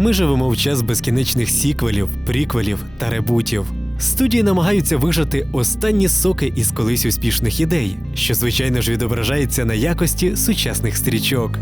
Ми живемо в час безкінечних сіквелів, приквелів та ребутів. Студії намагаються вижати останні соки із колись успішних ідей, що звичайно ж відображається на якості сучасних стрічок.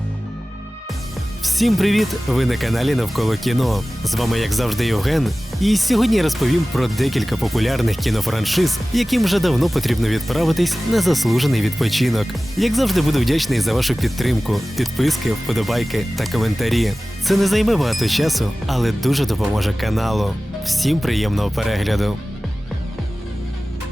Всім привіт! Ви на каналі Навколо кіно. З вами, як завжди, Євген. І сьогодні я розповім про декілька популярних кінофраншиз, яким вже давно потрібно відправитись на заслужений відпочинок. Як завжди, буду вдячний за вашу підтримку, підписки, вподобайки та коментарі. Це не займе багато часу, але дуже допоможе каналу. Всім приємного перегляду.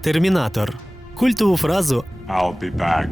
Термінатор. Культову фразу I'll be back.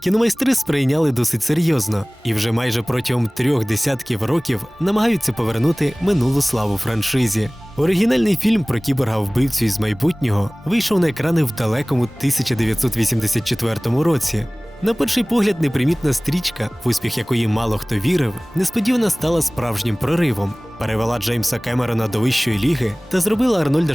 Кіномайстри сприйняли досить серйозно і вже майже протягом трьох десятків років намагаються повернути минулу славу франшизі. Оригінальний фільм про кіборга вбивцю із майбутнього вийшов на екрани в далекому 1984 році. На перший погляд, непримітна стрічка, в успіх якої мало хто вірив, несподівано стала справжнім проривом, перевела Джеймса Кемерона до вищої ліги та зробила Арнольда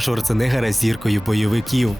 Шварценеггера зіркою бойовиків.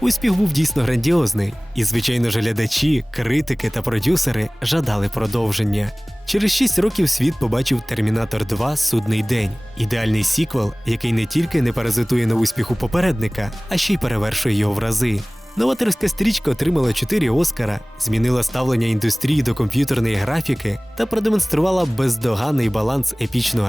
Успіх був дійсно грандіозний, і, звичайно ж, глядачі, критики та продюсери жадали продовження. Через 6 років світ побачив Термінатор 2 Судний день, ідеальний сіквел, який не тільки не паразитує на успіху попередника, а ще й перевершує його в рази. Новаторська стрічка отримала 4 Оскара, змінила ставлення індустрії до комп'ютерної графіки та продемонструвала бездоганний баланс епічного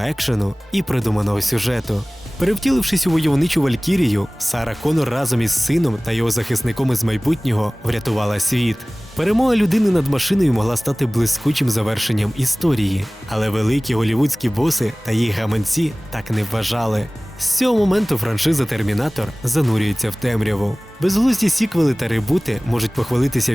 екшену і придуманого сюжету. Перевтілившись у войовничу Валькірію, Сара Конор разом із сином та його захисником із майбутнього врятувала світ. Перемога людини над машиною могла стати блискучим завершенням історії, але великі голівудські боси та їх гаманці так не вважали. З цього моменту франшиза Термінатор занурюється в темряву. Безглузді сіквели та ребути можуть похвалитися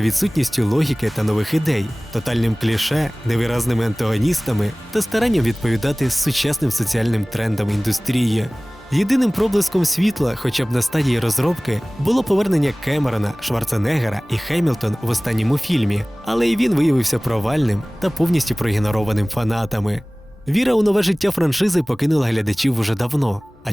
відсутністю логіки та нових ідей, тотальним кліше, невиразними антагоністами та старанням відповідати сучасним соціальним трендам індустрії. Єдиним проблиском світла, хоча б на стадії розробки, було повернення Кемерона, Шварценеггера і Хемілтон в останньому фільмі, але і він виявився провальним та повністю проігнорованим фанатами. Віра у нове життя франшизи покинула глядачів уже давно, а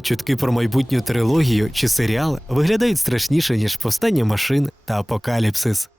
чутки про майбутню трилогію чи серіал виглядають страшніше, ніж повстання машин та апокаліпсис.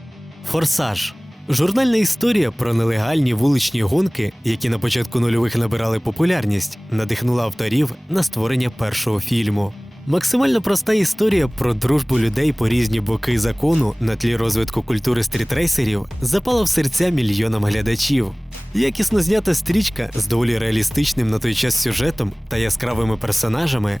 Форсаж журнальна історія про нелегальні вуличні гонки, які на початку нульових набирали популярність, надихнула авторів на створення першого фільму. Максимально проста історія про дружбу людей по різні боки закону на тлі розвитку культури стрітрейсерів запала в серця мільйонам глядачів. Якісно знята стрічка з доволі реалістичним на той час сюжетом та яскравими персонажами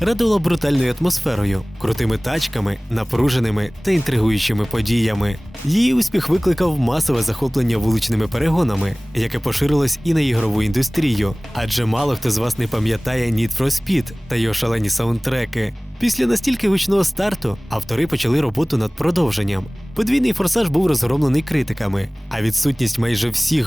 радувала брутальною атмосферою, крутими тачками, напруженими та інтригуючими подіями. Її успіх викликав масове захоплення вуличними перегонами, яке поширилось і на ігрову індустрію, адже мало хто з вас не пам'ятає Need for Speed та його шалені саундтреки. Після настільки гучного старту автори почали роботу над продовженням. Подвійний форсаж був розгромлений критиками, а відсутність майже всіх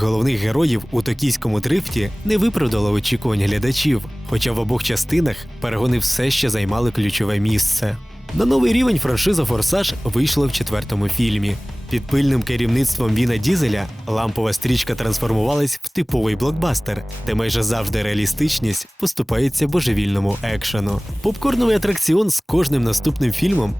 головних героїв у токійському дрифті не виправдала очікувань глядачів. Хоча в обох частинах перегони все ще займали ключове місце. На новий рівень франшиза Форсаж вийшла в четвертому фільмі. Під пильним керівництвом Віна Дізеля лампова стрічка трансформувалась в типовий блокбастер, де майже завжди реалістичність поступається божевільному екшену. Попкорновий атракціон з кожним наступним фільмом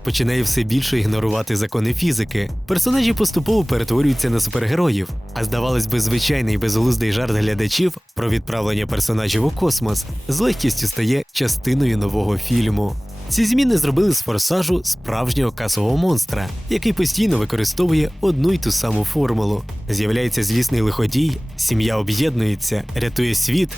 починає все більше ігнорувати закони фізики. Персонажі поступово перетворюються на супергероїв, а здавалось би, звичайний безглуздий жарт глядачів про відправлення персонажів у космос з легкістю стає частиною нового фільму. Ці зміни зробили з форсажу справжнього касового монстра, який постійно використовує одну й ту саму формулу. З'являється злісний лиходій, сім'я об'єднується, рятує світ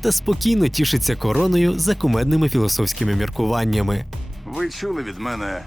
та спокійно тішиться короною за кумедними філософськими міркуваннями. Ви чули від мене,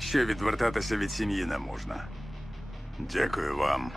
що відвертатися від сім'ї не можна. Дякую вам,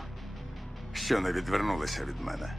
що не відвернулися від мене.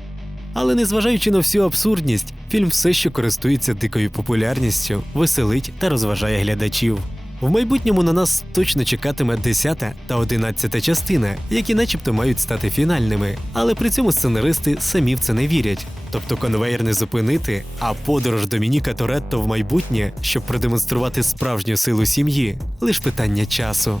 Але незважаючи на всю абсурдність, фільм все ще користується дикою популярністю, веселить та розважає глядачів. В майбутньому на нас точно чекатиме 10 та 11 частина, які начебто мають стати фінальними, але при цьому сценаристи самі в це не вірять. Тобто конвейер не зупинити, а подорож Домініка Торетто в майбутнє, щоб продемонструвати справжню силу сім'ї, лиш питання часу.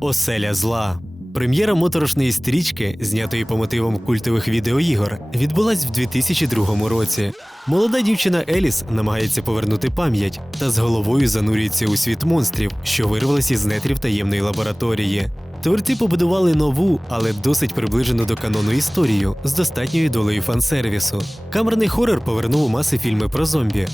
Оселя зла. Прем'єра моторошної стрічки, знятої по мотивам культових відеоігор, відбулась в 2002 році. Молода дівчина Еліс намагається повернути пам'ять та з головою занурюється у світ монстрів, що вирвалися із нетрів таємної лабораторії. Творці побудували нову, але досить приближену до канону історію з достатньою долею фансервісу. Камерний хорор повернув у маси фільми про зомбі,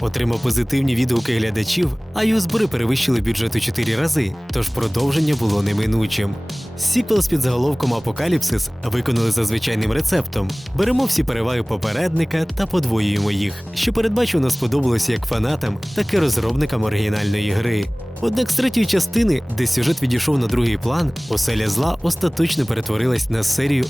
отримав позитивні відгуки глядачів, а його збори перевищили бюджет у 4 рази, тож продовження було неминучим. Сіквел з підзаголовком Апокаліпсис виконали за звичайним рецептом. Беремо всі переваги попередника та подвоюємо їх, що передбачено сподобалося як фанатам, так і розробникам оригінальної гри. Однак з третьої частини, де сюжет відійшов на другий план, оселя зла остаточно перетворилась на серію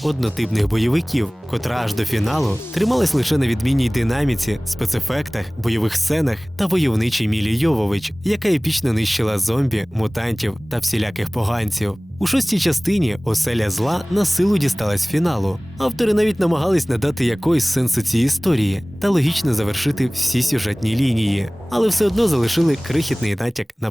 однотипних бойовиків, котра аж до фіналу трималась лише на відмінній динаміці, спецефектах, бойових сценах та войовничій Мілі Йовович, яка епічно нищила зомбі, мутантів та всіляких поганців. У шостій частині оселя зла на силу дісталась фіналу. Автори навіть намагались надати якоїсь сенсу цій історії та логічно завершити всі сюжетні лінії, але все одно залишили крихітний натяк на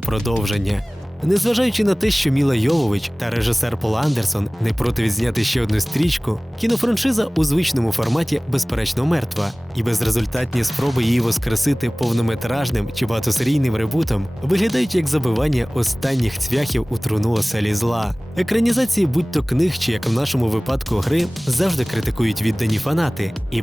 продовження. Незважаючи на те, що Міла Йовович та режисер Пол Андерсон не проти відзняти ще одну стрічку, кінофраншиза у звичному форматі безперечно мертва, і безрезультатні спроби її воскресити повнометражним чи багатосерійним ребутом виглядають як забивання останніх цвяхів у труну оселі зла. Екранізації, будь-то книг чи як в нашому випадку гри, завжди критикують віддані фанати, і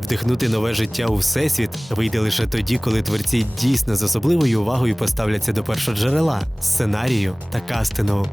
вдихнути нове життя у всесвіт вийде лише тоді, коли творці дійсно з особливою увагою поставляться до першоджерела, сценарію та кастингу.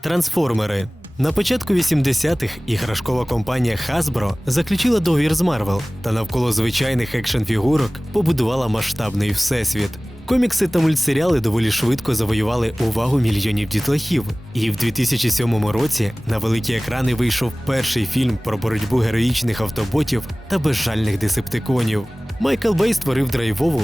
Трансформери. На початку 80-х іграшкова компанія Hasbro заключила договір з Marvel та навколо звичайних екшн-фігурок побудувала масштабний всесвіт. Комікси та мультсеріали доволі швидко завоювали увагу мільйонів дітлахів. І в 2007 році на великі екрани вийшов перший фільм про боротьбу героїчних автоботів та безжальних десептиконів. Майкл Бей створив драйвову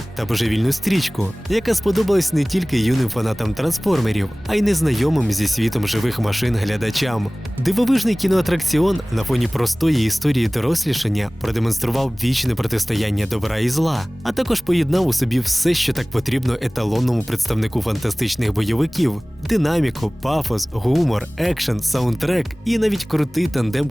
та божевільну стрічку, яка сподобалась не тільки юним фанатам трансформерів, а й незнайомим зі світом живих машин глядачам. Дивовижний кіноатракціон на фоні простої історії дорослішання продемонстрував вічне протистояння добра і зла, а також поєднав у собі все, що так потрібно еталонному представнику фантастичних бойовиків: динаміку, пафос, гумор, екшен, саундтрек і навіть крутий тандем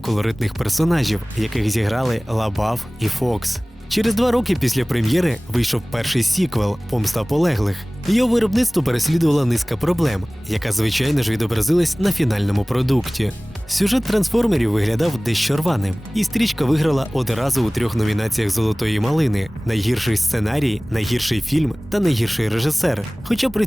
колоритних персонажів, яких зіграли Лабаф і Фокс. Через два роки після прем'єри вийшов перший сіквел Помста полеглих. Його виробництво переслідувала низка проблем, яка звичайно ж відобразилась на фінальному продукті. Сюжет трансформерів виглядав дещо рваним, і стрічка виграла одразу у трьох номінаціях Золотої малини: найгірший сценарій, найгірший фільм та найгірший режисер. Хоча при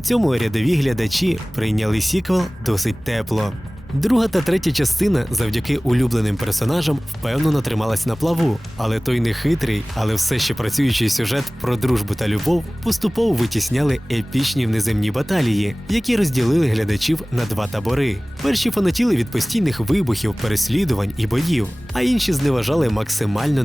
цьому рядові глядачі прийняли сіквел досить тепло. Друга та третя частина завдяки улюбленим персонажам впевнено трималась на плаву, але той нехитрий, але все ще працюючий сюжет про дружбу та любов поступово витісняли епічні внеземні баталії, які розділили глядачів на два табори. Перші фанатіли від постійних вибухів, переслідувань і боїв, а інші зневажали максимально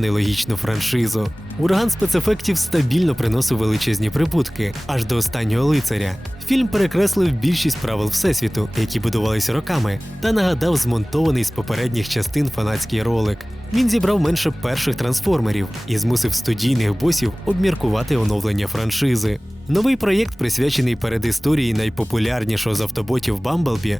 нелогічну франшизу. Ураган спецефектів стабільно приносив величезні прибутки аж до останнього лицаря. Фільм перекреслив більшість правил всесвіту, які будувалися роками, та нагадав змонтований з попередніх частин фанатський ролик. Він зібрав менше перших трансформерів і змусив студійних босів обміркувати оновлення франшизи. Новий проєкт, присвячений передісторії найпопулярнішого з автоботів Бамблбі,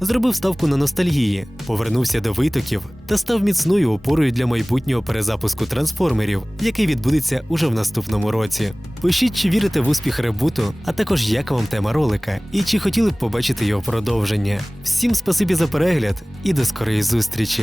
зробив ставку на ностальгії, повернувся до витоків та став міцною опорою для майбутнього перезапуску трансформерів, який відбудеться уже в наступному році. Пишіть, чи вірите в успіх ребуту, а також як вам тема ролика, і чи хотіли б побачити його продовження. Всім спасибі за перегляд і до скорої зустрічі!